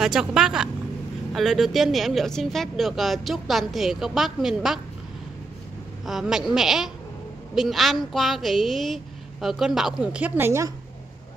À, chào các bác ạ. À, Lời đầu tiên thì em Liệu xin phép được uh, chúc toàn thể các bác miền Bắc uh, mạnh mẽ, bình an qua cái uh, cơn bão khủng khiếp này nhá.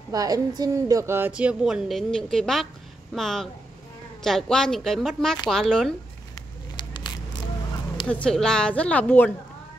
Và em xin được uh, chia buồn đến những cái bác mà trải qua những cái mất mát quá lớn. Thật sự là rất là buồn.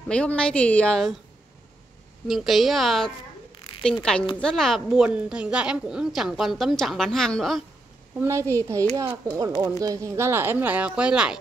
Mấy hôm nay thì uh, những cái uh, tình cảnh rất là buồn Thành ra em cũng chẳng còn tâm trạng bán hàng nữa. Hôm nay thì thấy à, cũng ổn ổn rồi. Thành ra là em lại à, quay lại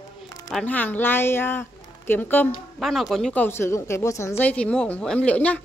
bán hàng like à, kiếm cơm. Bác nào có nhu cầu sử dụng cái bột sắn dây thì mua ủng hộ em Liễu nhá.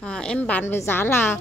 À, Em bán với giá là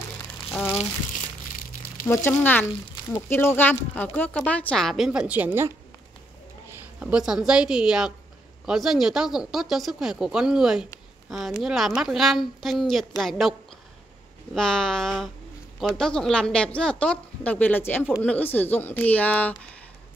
ờ, uh, 100 ngàn 1 kg. Ở Cước các bác trả bên vận chuyển nhá. Bột sắn dây thì uh, có rất nhiều tác dụng tốt cho sức khỏe của con người. Như là mắt gan, thanh nhiệt, giải độc Và có tác dụng làm đẹp rất là tốt. Đặc biệt là chị em phụ nữ sử dụng thì uh,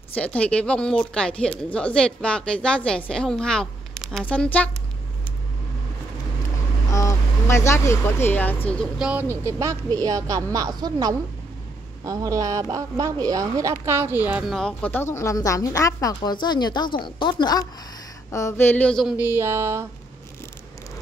sẽ thấy cái vòng một cải thiện rõ rệt và cái da rẻ sẽ hồng hào à, săn chắc. À, ngoài ra thì có thể uh, sử dụng cho những cái bác bị uh, cảm mạo sốt nóng à, hoặc là bác bác bị uh, huyết áp cao thì uh, nó có tác dụng làm giảm huyết áp và có rất là nhiều tác dụng tốt nữa. À, về liều dùng thì uh,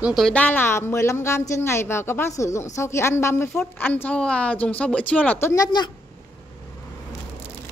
Dùng tối đa là 15g trên ngày và các bác sử dụng sau khi ăn 30 phút, ăn sau à, dùng sau bữa trưa là tốt nhất nhá.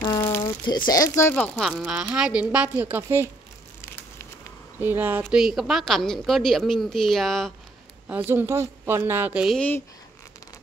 À, thì sẽ rơi vào khoảng à, 2 đến 3 thìa cà phê. Thì là tùy các bác cảm nhận cơ địa mình thì à, à, dùng thôi. Còn à, cái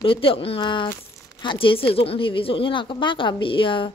đối tượng à, hạn chế sử dụng thì ví dụ như là các bác à, bị à,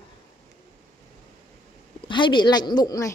hay bị lạnh bụng này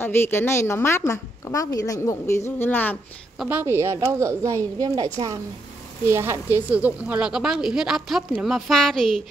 tại vì cái này nó mát mà. Các bác bị lạnh bụng ví dụ như là các bác bị ờ, đau dạ dày viêm đại tràng thì hạn chế sử dụng. Hoặc là các bác bị huyết áp thấp nếu mà pha thì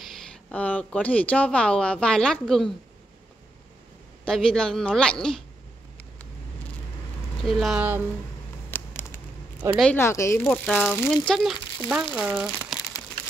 uh, có thể cho vào ờ, vài lát gừng. Tại vì là nó lạnh ấy. Thì là ở đây là cái bột uh, nguyên chất nhá. Các bác uh,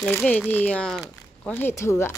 lấy về thì uh, có thể thử ạ.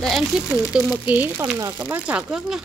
Đây em ship thử từ một ký còn uh, các bác trả cước nhá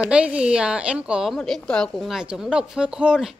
ở đây thì à, em có một ít à, của ngải chống độc phơi khô này.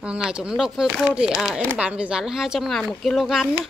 À, ngải chống độc phơi khô thì à, em bán với giá là 200 ngàn một kg nhé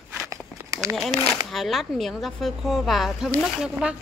ở nhà em à, thái lát miếng ra phơi khô và thơm nước nha các bác.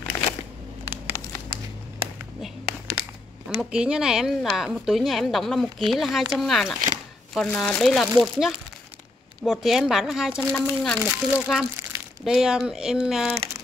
Đây. À, một ký như này em là một túi nhà em đóng là một ký là 200 ngàn ạ. Còn à, đây là bột nhá. Bột thì em bán là 250 ngàn một kg. Đây à, em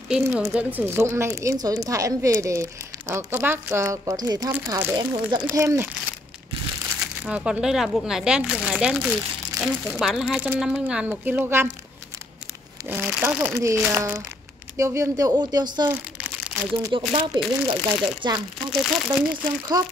in hướng dẫn sử dụng này in số điện thoại em về để Ờ, các bác ờ, có thể tham khảo để em hướng dẫn thêm này. À, còn đây là bột ngải đen. Bột ngải đen thì em cũng bán là 250 ngàn một kg. À, tác dụng thì à, tiêu viêm tiêu u tiêu sơ. À, dùng cho các bác bị viêm dạ dày đại tràng hoặc cái thấp đau nhức xương khớp.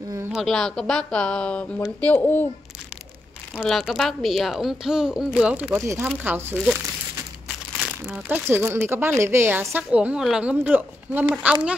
Ừ, hoặc là các bác à, muốn tiêu u hoặc là các bác bị à, ung thư ung bướu thì có thể tham khảo sử dụng. À, cách sử dụng thì các bác lấy về à, sắc uống hoặc là ngâm rượu ngâm mật ong nhá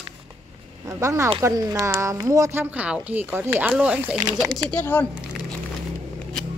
bác nào cần à, mua tham khảo thì có thể alo em sẽ hướng dẫn chi tiết hơn.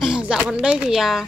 Dạo gần đây thì à,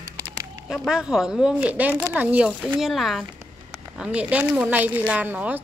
các bác hỏi mua nghệ đen rất là nhiều. Tuy nhiên là à, nghệ đen mùa này thì là nó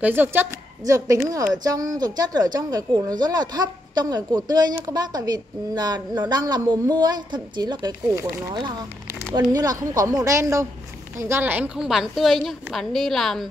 cái dược chất dược tính ở trong dược chất ở trong cái củ nó rất là thấp trong cái củ tươi nhá các bác. Tại vì là nó đang là mùa mưa ấy thậm chí là cái củ của nó là gần như là không có màu đen đâu. Thành ra là em không bán tươi nhá bán đi làm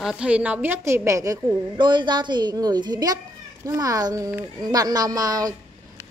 à, thầy nào biết thì bẻ cái củ đôi ra thì ngửi thì biết. Nhưng mà ừ, bạn nào mà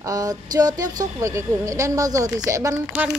uh, chưa tiếp xúc với cái củ nghệ đen bao giờ thì sẽ băn khoăn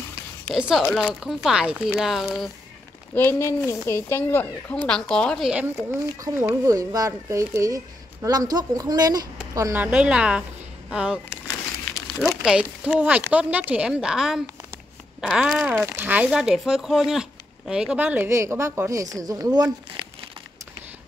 sẽ sợ là không phải thì là gây nên những cái tranh luận không đáng có thì em cũng không muốn gửi và cái cái nó làm thuốc cũng không nên ấy. còn là đây là uh, lúc cái thu hoạch tốt nhất thì em đã đã thái ra để phơi khô như này. Đấy các bác lấy về các bác có thể sử dụng luôn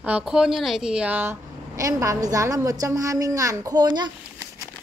à, khô như này thì à, em bán với giá là 120 ngàn khô nhá.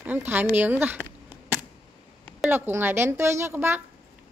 Em thái miếng ra. Đây là củ ngải đen tươi nhá các bác.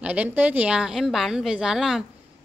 Ngải đen tươi thì à, em bán với giá là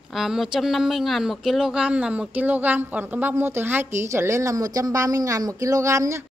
à, 150 ngàn 1 kg là 1 kg. Còn các bác mua từ 2 kg trở lên là 130 ngàn 1 kg nhá.